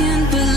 can't believe